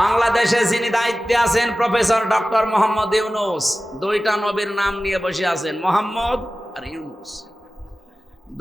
বাংলাদেশে যিনি দায়িত্বে আছেন প্রফেসর ডক্টর মোহাম্মদ ইউনুস, দুইটা নবীর নাম নিয়ে বসে আছেন, মোহাম্মদ আর ইউনুস।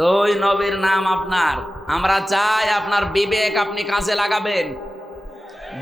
দুই নবীর নাম আপনার। আমরা চাই আপনার বিবেক আপনি কাজে লাগাবেন।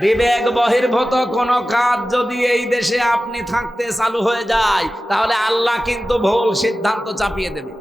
বিবেক বহির্ভূত কোন কাজ যদি এই দেশে আপনি থাকতে চালু হয়ে যায়, তাহলে আল্লাহ কিন্তু ভুল সিদ্ধান্ত চাপিয়ে দেবে।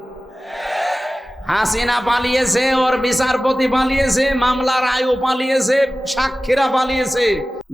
হাসিনা পালিয়েছে, ওর বিচারপতি পালিয়েছে, মামলার আয়ু পালিয়েছে, সাক্ষীরা পালিয়েছে।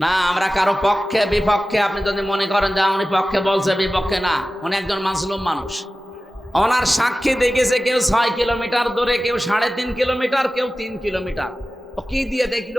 না, আমরা কারও পক্ষে, বিপক্ষে, আপনি যদি মনে করেন যে উনি পক্ষে বলছে, বিপক্ষে না, উনি একজন মাসলুম মানুষ। ওনার সাক্ষী দেখেছে কেউ ছয় কিলোমিটার দূরে, কেউ সাড়ে তিন কিলোমিটার, কেউ তিন কিলোমিটার। ও কি দিয়ে দেখল?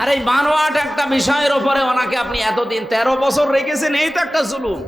আর এই বানোয়াট একটা বিষয়ের ওপরে ওনাকে আপনি এতদিন তেরো বছর রেখেছেন, এই তো একটা জুলুম।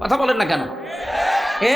কথা বলেন না কেন?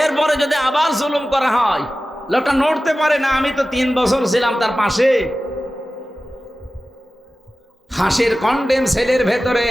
এরপরে যদি আবার জুলুম করা হয় লোকটা নড়তে পারে না, আমি তো তিন বছর ছিলাম তার পাশে। ফাঁসির কন্ডেম সেলের ভেতরে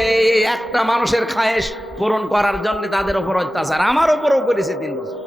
একটা মানুষের খায়েশ পূরণ করার জন্য তাদের ওপর অত্যাচার। আমার ওপরও করেছে তিন বছর।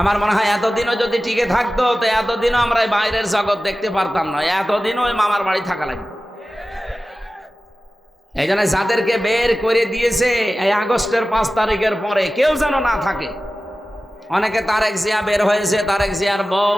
আমার মনে হয় এতদিনও যদি টিকে থাকতো, তো এতদিনও আমরা বাইরের জগৎ দেখতে পারতাম না। এতদিনও ওই মামার বাড়ি থাকা লাগবে। এই জন্য যাদেরকে বের করে দিয়েছে, এই আগস্টের পাঁচ তারিখের পরে কেউ যেন না থাকে। অনেকে তারেক জিয়া বের হয়েছে, তারেক জিয়ার বউ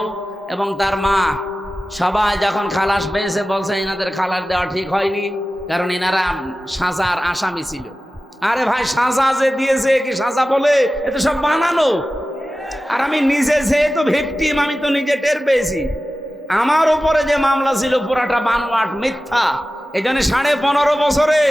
এবং তার মা। সবাই যখন খালাস পেয়েছে, বলছে এনাদের খালাস দেওয়া ঠিক হয়নি, কারণ এনারা সাজার আসামি ছিল। আরে ভাই, সাজা যে দিয়েছে, কি সাজা বলে? এ তো সব বানানো। আর আমি নিজে যেহেতু ভিকটিম আমি তো নিজে টের পেয়েছি। আমার উপরে যে মামলা ছিল, পুরাটা বানোয়াট মিথ্যা। এই জন্য সাড়ে পনেরো বছরে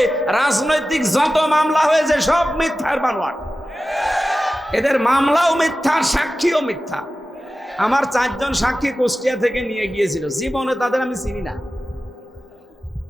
রাজনৈতিক যত মামলা হয়েছে, সব মিথ্যার বানোয়াট। এদের মামলাও মিথ্যা, সাক্ষীও মিথ্যা। আমার চারজন সাক্ষী কুষ্টিয়া থেকে নিয়ে গিয়েছিল। জীবনে তাদের আমি চিনি না।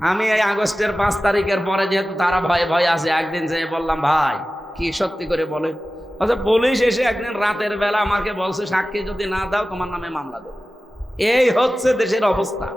আমি এই আগস্টের পাঁচ তারিখের পরে যেহেতু তারা ভয়ে ভয়ে আছে, একদিন যেয়ে বললাম, ভাই, কি সত্যি করে বলে? আচ্ছা পুলিশ এসে একদিন রাতের বেলা আমাকে বলছে, সাক্ষী যদি না দাও, তোমার নামে মামলা দেবো। এই হচ্ছে দেশের অবস্থা।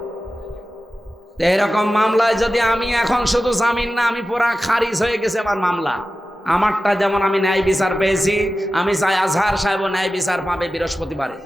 এরকম মামলায় যদি আমি এখন শুধু জামিন না, আমি পুরা খারিজ হয়ে গেছে আমার মামলা। আমারটা যেমন আমি ন্যায় বিচার পেয়েছি, আমি চাই আজহার সাহেব ন্যায় বিচার পাবে বৃহস্পতিবারে।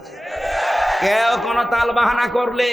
কেউ কোনো তাল বাহানা করলে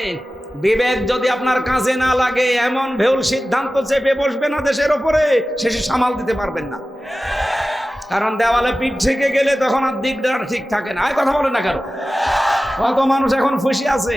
বিবেক যদি আপনার কাজে না লাগে, এমন ভেউল সিদ্ধান্ত চেপে বসবে না দেশের ওপরে শেষে সামাল দিতে পারবেন না। কারণ দেওয়ালে পিঠ থেকে গেলে তখন আর দিকটা ঠিক থাকে না। আর কথা বলে না কারও কত মানুষ এখন খুশি আছে।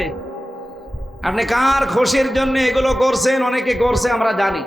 আপনি কার খুশির জন্য এগুলো করছেন? অনেকে করছে, আমরা জানি।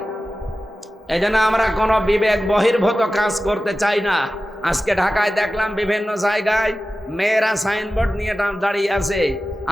এই জন্য আমরা কোনো বিবেক বহির্ভূত কাজ করতে চাই না। আজকে ঢাকায় দেখলাম বিভিন্ন জায়গায় মেয়েরা সাইনবোর্ড নিয়ে দাঁড়িয়ে আছে।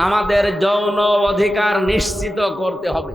আমাদের যৌন অধিকার নিশ্চিত করতে হবে।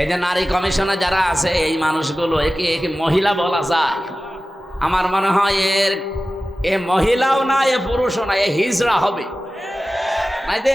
এই যে নারী কমিশনে যারা আছে, এই মানুষগুলো, একে একে মহিলা বলা যায়। আমার মনে হয় এর, এ মহিলাও না, এ পুরুষও না, এ হিজড়া হবে।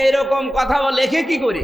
এরকম কথা লেখে কি করে?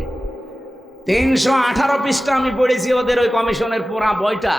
তিনশো আঠারো পৃষ্ঠা আমি পড়েছি ওদের ওই কমিশনের পুরা বইটা।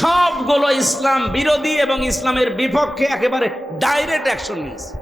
সবগুলো ইসলাম বিরোধী এবং ইসলামের বিপক্ষে একেবারে ডাইরেক্ট অ্যাকশন নিয়েছে।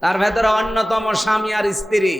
তার ভেতরে অন্যতম স্বামী আর স্ত্রী।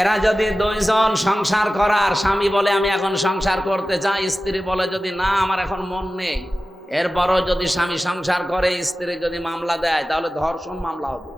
এরা যদি দুইজন সংসার করার, স্বামী বলে আমি এখন সংসার করতে চাই, স্ত্রী বলে যদি না, আমার এখন মন নেই। এরপরও যদি স্বামী সংসার করে, স্ত্রী যদি মামলা দেয়, তাহলে ধর্ষণ মামলা হবে।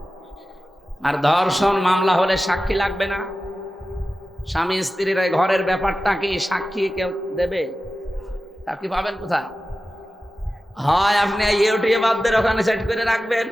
আর ধর্ষণ মামলা হলে সাক্ষী লাগবে না। স্বামী স্ত্রীর ঘরের ব্যাপারটা কি সাক্ষী কেউ দেবে? সাক্ষী পাবেন কোথায়? হয়, আপনি এই ইউটিউবারদের ওখানে সেট করে রাখবেন।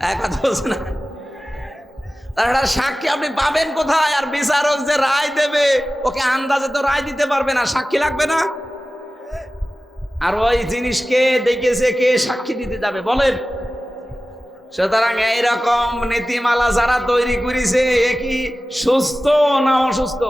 এক বলছে না। তাছাড়া সাক্ষী আপনি পাবেন কোথায়? আর বিচারক যে রায় দেবে, ওকে আন্দাজে তো রায় দিতে পারবে না। সাক্ষী লাগবে না? আর ওই জিনিসকে দেখেছে কে সাক্ষী দিতে যাবে? বলেন। সুতরাং এইরকম নীতিমালা যারা তৈরি করেছে, এ কি সুস্থ না অসুস্থ?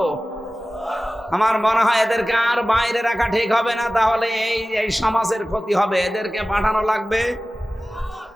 আমার মনে হয় এদেরকে আর বাইরে রাখা ঠিক হবে না, তাহলে এই এই সমাজের ক্ষতি হবে। এদেরকে পাঠানো লাগবে?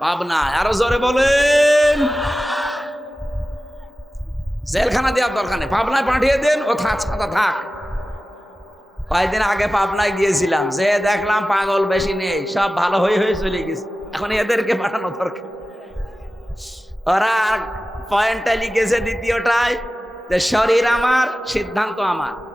পাবনা। আরও জোরে বলেন। জেলখানা দেওয়ার দরকার নেই। পাবনায় পাঠিয়ে দেন, ও থাক ছাতা থাক। কয়েকদিন আগে পাবনায় গিয়েছিলাম, যে দেখলাম পাগল বেশি নেই, সব ভালো হয়ে হয়ে চলে গেছে। এখন এদেরকে পাঠানো দরকার। ওরা পয়েন্টটা লিখেছে দ্বিতীয়টায়, যে শরীর আমার, সিদ্ধান্ত আমার।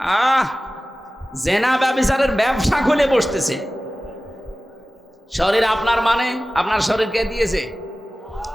আহ, জেনা ব্যবচারের ব্যবসা খুলে বসতেছে। শরীর আপনার মানে? আপনার শরীর কে দিয়েছে?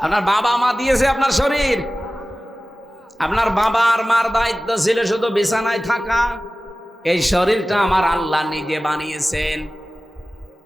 আপনার বাবা মা দিয়েছে আপনার শরীর। আপনার বাবা আর মার দায়িত্ব ছিল শুধু বিছানায় থাকা। এই শরীরটা আমার আল্লাহ নিজে বানিয়েছেন।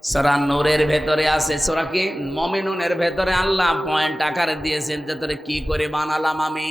সোরা নূরের ভেতরে আছে, সোরা কি? মমিনুনের ভেতরে আল্লাহ পয়েন্ট আকারে দিয়েছেন যে কি করে বানালাম আমি?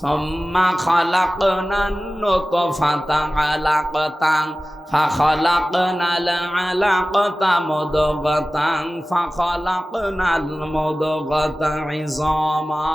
সম্মা খালাকনান নুতফাতান আলাকাতান ফাখালাকনাল আলাকাতা মুদগাতান ফাখালাকনাল মুদগাতা ইজামা।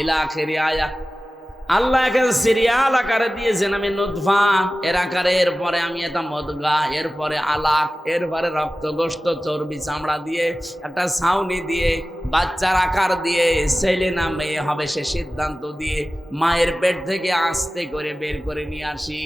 ইলা আখিরি আয়া আল্লাহ একে সিরিয়াল আকারে দিয়েছেন, আমি নুৎফা এর আকারে এরপরে আমি এটা মদগা এরপরে আলাক এরপরে রক্তগোষ্ঠ চর্বি চামড়া দিয়ে, একটা ছাউনি দিয়ে, বাচ্চার আকার দিয়ে, ছেলে না মেয়ে হবে সে সিদ্ধান্ত দিয়ে, মায়ের পেট থেকে আস্তে করে বের করে নিয়ে আসি।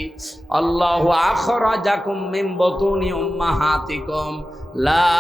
আল্লাহ আখরাজাকুম মিন বতুনি উম্মাহাতিকুম, লা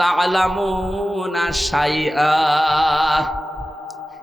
তা'লামুনা শাইআ।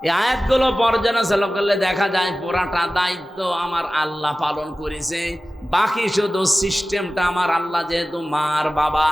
আয়াতগুলো পর্যালোচনা করলে দেখা যায় পুরাটা দায়িত্ব আমার আল্লাহ পালন করেছে। বাকি শুধু সিস্টেমটা আমার আল্লাহ যেহেতু মার বাবা।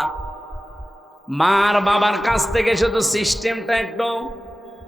মার বাবার কাছ থেকে শুধু সিস্টেমটা একটু।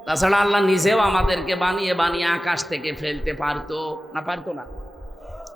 তাছাড়া আল্লাহ নিজেও আমাদেরকে বানিয়ে বানিয়ে আকাশ থেকে ফেলতে পারতো না পারতো না।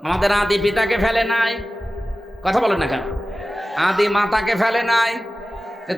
আমাদের আদি পিতাকে ফেলে নাই। কথা বলেন না কেন? আদি মাতাকে ফেলে নাই।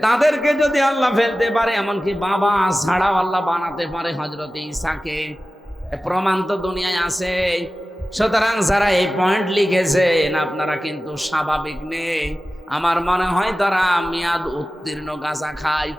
তাদেরকে যদি আল্লাহ ফেলতে পারে, এমনকি বাবা ছাড়াও আল্লাহ বানাতে পারে হজরত ঈসাকে। এ প্রমাণ তো দুনিয়ায় আছে সুতরাং যারা এই পয়েন্ট লিখেছেন আপনারা কিন্তু স্বাভাবিক নেই। আমার মনে হয় তারা মেয়াদ উত্তীর্ণ গাঁজা খায়।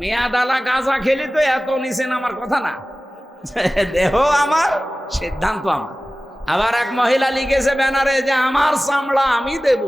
মেয়াদ আলা গাঁজা খেলে তো এত নিছেন আমার কথা না। দেহ আমার, সিদ্ধান্ত আমার। আবার এক মহিলা লিখেছে ব্যানারে যে, আমার চামড়া আমি দেব।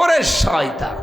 ওরে শয়তান।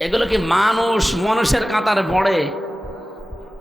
এগুলো কি মানুষ মানুষের কাতারে পড়ে।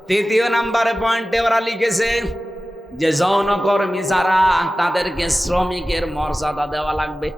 তৃতীয় নাম্বারে পয়েন্টে ওরা লিখেছে যে, যৌনকর্মী যারা, তাদেরকে শ্রমিকের মর্যাদা দেওয়া লাগবে।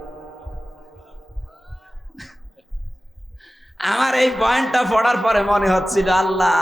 আমার এই পয়েন্টটা পড়ার পরে মনে হচ্ছিল, আল্লাহ,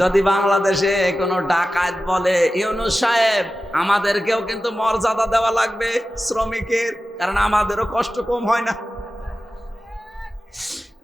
যদি বাংলাদেশে কোনো ডাকাত বলে, ইউনুস সাহেব, আমাদেরকেও কিন্তু মর্যাদা দেওয়া লাগবে শ্রমিকের, কারণ আমাদেরও কষ্ট কম হয় না।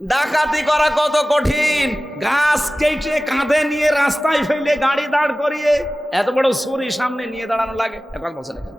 ডাকাতি করা কত কঠিন। গাছ কেটে কাঁধে নিয়ে রাস্তায় ফেলে গাড়ি দাঁড় করিয়ে এত বড় ছুরি সামনে নিয়ে দাঁড়ানো লাগে। এখন বলছেন এখানে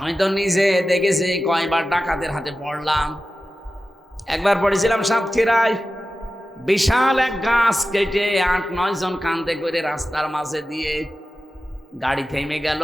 আমি তো নিজে দেখেছি, কয়বার ডাকাতের হাতে পড়লাম। একবার পড়েছিলাম সাতক্ষীরায়। বিশাল এক গাছ কেটে আট, নয় জন কান্দে করে রাস্তার মাঝে দিয়ে গাড়ি থেমে গেল।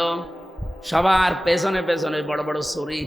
সবার পেছনে পেছনে বড় বড় ছুরি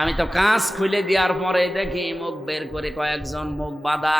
আমি তো কাজ খুলে দেওয়ার পরে দেখি মুখ বের করে কয়েকজন মুখ বাঁধা।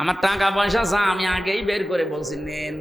আমার টাকা পয়সা চা আমি আগেই বের করে বলছি, নেন।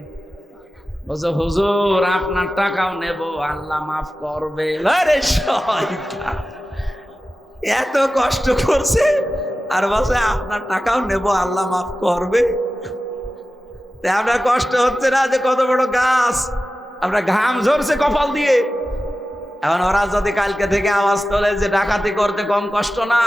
বলছো, হুজুর, আপনার টাকাও নেব, আল্লাহ মাফ করবে। এত কষ্ট করছে, আর বলছে, আপনার টাকাও নেব, আল্লাহ মাফ করবে। আপনার কষ্ট হচ্ছে না যে কত বড় গাছ। আপনার ঘাম ঝরছে কপাল দিয়ে। এখন ওরা যদি কালকে থেকে আওয়াজ তোলে যে ডাকাতি করতে কম কষ্ট না,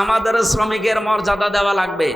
আমাদের শ্রমিকের মর্যাদা দেওয়া লাগবে।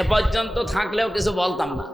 এ পর্যন্ত থাকলেও কিছু বলতাম না।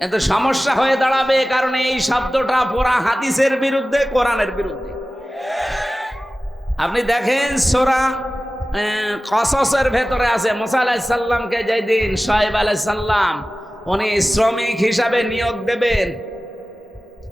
কিন্তু সমস্যা হয়ে দাঁড়াবে কারণে এই শব্দটা পুরা হাদিসের বিরুদ্ধে, কোরআনের বিরুদ্ধে। আপনি দেখেন সোরা কসসের ভেতরে আছে, মোসা আলাহিসাল্লামকে যেদিন সোহেব আলাইসাল্লাম উনি শ্রমিক হিসাবে নিয়োগ দেবেন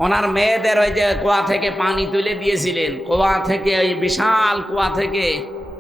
ওনার মেয়েদের ওই যে কুয়া থেকে পানি তুলে দিয়েছিলেন। কুয়া থেকে ওই বিশাল কুয়া থেকে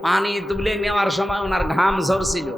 পানি তুলে নেওয়ার সময় ওনার ঘাম ঝরছিল।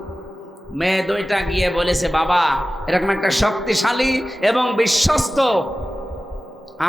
মেয়ে দুইটা গিয়ে বলেছে, বাবা, এরকম একটা শক্তিশালী এবং বিশ্বস্ত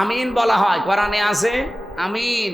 আমিন বলা হয়। কোরআনে আছে, আমিন।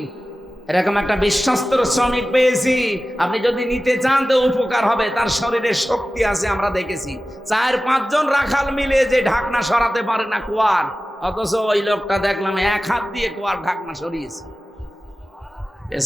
এরকম একটা বিশ্বস্ত শ্রমিক পেয়েছি। আপনি যদি নিতে চান তো উপকার হবে। তার শরীরে শক্তি আছে, আমরা দেখেছি। চার পাঁচজন রাখাল মিলে যে ঢাকনা সরাতে পারে না কুয়ার। অথচ ওই লোকটা দেখলাম এক হাত দিয়ে কুয়ার ঢাকনা সরিয়েছে।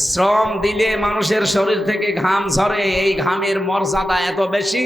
শ্রম দিলে মানুষের শরীর থেকে ঘাম ঝরে, এই ঘামের মর্যাদা এত বেশি।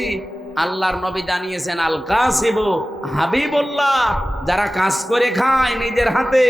আল্লাহর নবী জানিয়েছেন, আল কাসিবু হাবিবুল্লাহ, যারা কাজ করে খায় নিজের হাতে,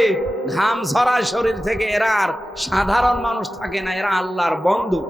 ঘাম ঝরায় শরীর থেকে এরা আর সাধারণ মানুষ থাকে না, এরা আল্লাহর বন্ধু।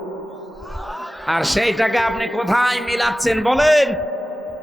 আর সেইটাকে আপনি কোথায় মিলাচ্ছেন বলেন?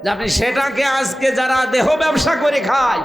যে আপনি সেটাকে আজকে যারা দেহ ব্যবসা করে খায়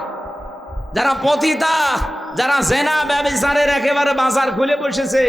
যারা পতিতা, যারা জেনা ব্যবসারের একেবারে বাজার খুলে বসেছে,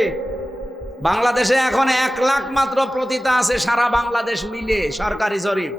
বাংলাদেশে এখন এক লাখ মাত্র প্রতিতা আছে সারা বাংলাদেশ মিলে, সরকারি জরিপ।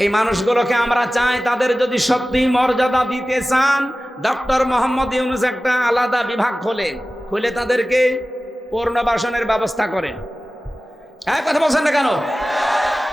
এই মানুষগুলোকে আমরা চাই তাদের যদি সত্যি মর্যাদা দিতে চান, ডক্টর মোহাম্মদ ইউনুস একটা আলাদা বিভাগ খোলেন, খুলে তাদেরকে পূর্ণবাসনের ব্যবস্থা করেন। হ্যাঁ কথা বলছেন না কেন?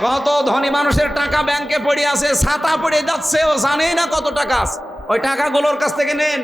কত ধনী মানুষের টাকা ব্যাংকে পড়ে আছে, ছাতা পড়ে যাচ্ছে, ও জানেই না কত টাকা আছে। ওই টাকাগুলোর কাছ থেকে নেন।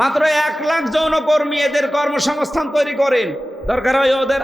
মাত্র এক লাখ যৌনকর্মী এদের কর্মসংস্থান তৈরি করেন। দরকার হয় ওদের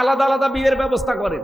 আলাদা আলাদা বিয়ের ব্যবস্থা করেন।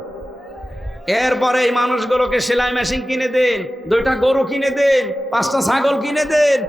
এরপরে এই মানুষগুলোকে সেলাই মেশিন কিনে দেন, দুইটা গরু কিনে দেন, পাঁচটা ছাগল কিনে দেন।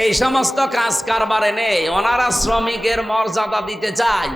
এই সমস্ত কাজ কারবারে নেই। ওনারা শ্রমিকের মর্যাদা দিতে চায়।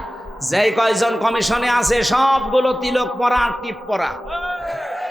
যে কয়জন কমিশনে আছে, সবগুলো তিলক পরা টিপ পরা।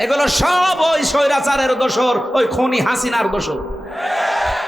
এগুলো সব ওই স্বৈরাচারের দোষর, ওই খনি হাসিনার দোষর।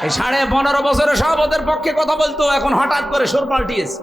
এই সাড়ে পনেরো বছরে সব ওদের পক্ষে কথা বলতো, এখন হঠাৎ করে সুর পাল্টিয়েছে।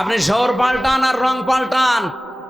আপনি শহর পাল্টান আর রং পাল্টান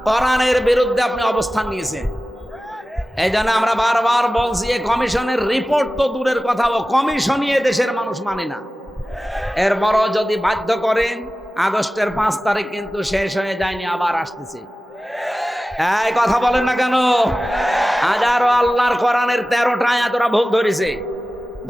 কোরআনের বিরুদ্ধে আপনি অবস্থান নিয়েছেন। এই জন্য আমরা বারবার বলছি, এ কমিশনের রিপোর্ট তো দূরের কথা, ও কমিশনই দেশের মানুষ মানে না। এরপরও যদি বাধ্য করেন, আগস্টের পাঁচ তারিখ কিন্তু শেষ হয়ে যায়নি, আবার আসতেছে। এই কথা বলেন না কেন? হাজারো আল্লাহর কোরআনের তেরোটা আয়াত ওরা ভুল ধরেছে।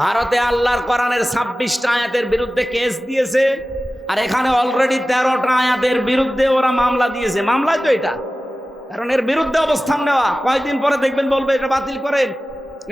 ভারতে আল্লাহর কোরআনের ছাব্বিশটা আয়াতের বিরুদ্ধে কেস দিয়েছে, আর এখানে অলরেডি তেরোটা আয়াতের বিরুদ্ধে ওরা মামলা দিয়েছে। মামলায় তো এটা। কারণ এর বিরুদ্ধে অবস্থান নেওয়া। কয়েকদিন পরে দেখবেন বলবে, এটা বাতিল করেন।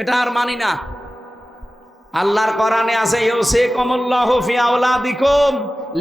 এটা আর মানি না। আল্লাহর কোরআনে আছে ইউসে কমুল্লাহ ফি আওলাদিকুম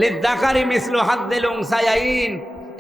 লিদ্দাকারি মিসলু হাদ্দিল উনসায়াইন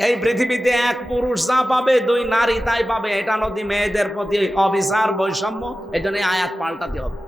এই পৃথিবীতে এক পুরুষ যা পাবে, দুই নারী তাই পাবে। এটা নদী মেয়েদের প্রতি অবিচার, বৈষম্য এই জন্য আয়াত পাল্টাতে হবে।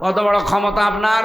কত বড় ক্ষমতা আপনার?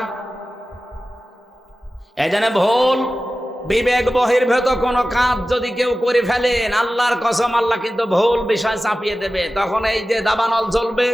এই ভুল, বিবেক বহির্ভূত কোনো কাজ যদি কেউ করে ফেলেন, আল্লাহর কসম, আল্লাহ কিন্তু ভুল বিষয় চাপিয়ে দেবে। তখন এই যে দাবানল চলবে,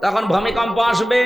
তখন ভূমিকম্প আসবে।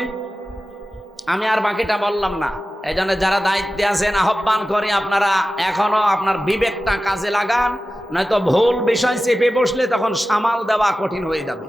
আমি আর বাকিটা বললাম না। এই জন্য যারা দায়িত্বে আছেন, আহ্বান করে আপনারা এখনও আপনার বিবেকটা কাজে লাগান, নয়তো ভুল বিষয় চেপে বসলে তখন সামাল দেওয়া কঠিন হয়ে যাবে।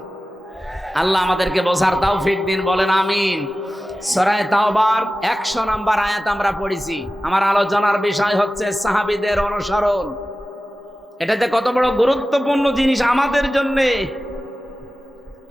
আল্লাহ আমাদেরকে বোঝার তাও ফিক দিন, বলেন আমিন। সরায় তাওবার একশো নাম্বার আয়াত আমরা পড়েছি। আমার আলোচনার বিষয় হচ্ছে সাহাবিদের অনুসরণ। এটাতে কত বড় গুরুত্বপূর্ণ জিনিস আমাদের জন্যে।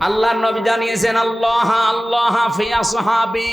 আল্লাহর নবী জানিয়েছেন, আল্লাহ আল্লাহ ফিয়া সাহাবি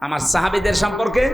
আমার সাহাবিদের সম্পর্কে?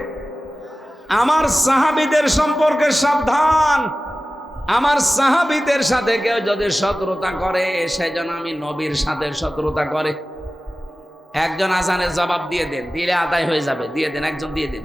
আমার সাহাবিদের সম্পর্কে সাবধান। আমার সাহাবিদের সাথে কেউ যদি শত্রুতা করে, সেজন্য আমি নবীর সাথে শত্রুতা করে। একজন আজানের জবাব দিয়ে দেন, দিলে আদায় হয়ে যাবে। দিয়ে দেন, একজন দিয়ে দিন।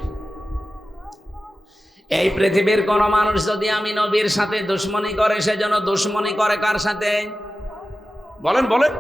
এই পৃথিবীর কোন মানুষ যদি আমি নবীর সাথে দুশ্মনী করে, সেজন্য দুশ্মনী করে কার সাথে? বলেন বলেন।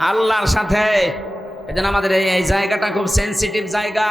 আল্লাহর সাথে। এজন্য আমাদের এই জায়গাটা খুব সেন্সিটিভ জায়গা।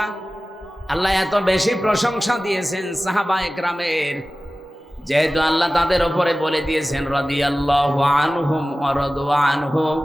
আল্লাহ এত বেশি প্রশংসা দিয়েছেন সাহাবা একরামের। যেহেতু আল্লাহ তাদের ওপরে বলে দিয়েছেন রদি আল্লাহ আনহুম আনহুম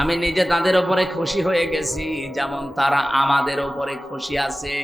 আমি নিজে তাদের ওপরে খুশি হয়ে গেছি, যেমন তারা আমাদের ওপরে খুশি আছে।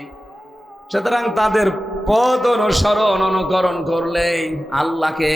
সুতরাং তাদের পদ অনুসরণ অনুকরণ করলেই আল্লাহকে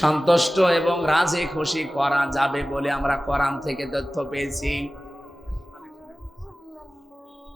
সন্তুষ্ট এবং রাজি খুশি করা যাবে বলে আমরা কোরআন থেকে তথ্য পেয়েছি।